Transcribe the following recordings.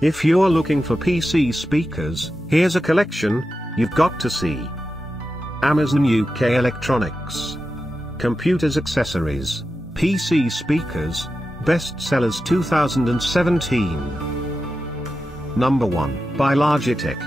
If you're looking for PC speakers, here's a collection you've got to see. Amazon UK Electronics. Computers Accessories. PC Speakers. Bestsellers 2017. Number 1 by Logitech.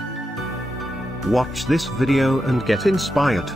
Watch this video and get inspired.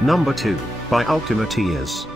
Number 2 by Ultimate Ears.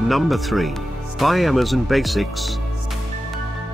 Number 3 by Amazon Basics.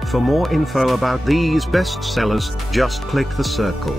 For more info about these bestsellers, just click the circle.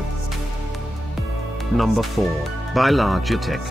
Number 4 by Logitech.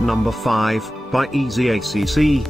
Number 5 by Easy ACC.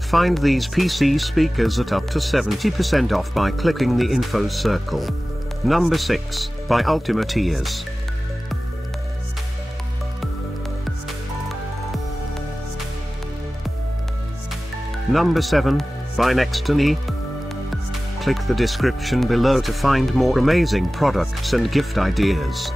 Find these PC speakers at up to 70% off by clicking the info circle. Number 6 by Ultimate Ears. Number 7, by Nextany. Click the description below to find more amazing products and gift ideas.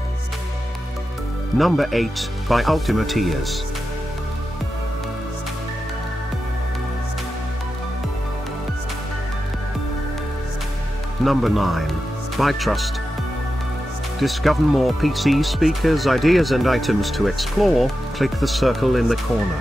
Number 8, by Ultimate Ears. Number 9, by Trust. Discover more PC speakers ideas and items to explore, click the circle in the corner.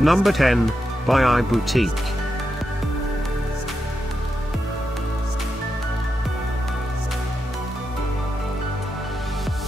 Number 10, by iBoutique.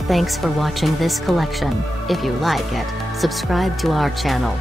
Thanks for watching this collection. If you like it, subscribe to our channel.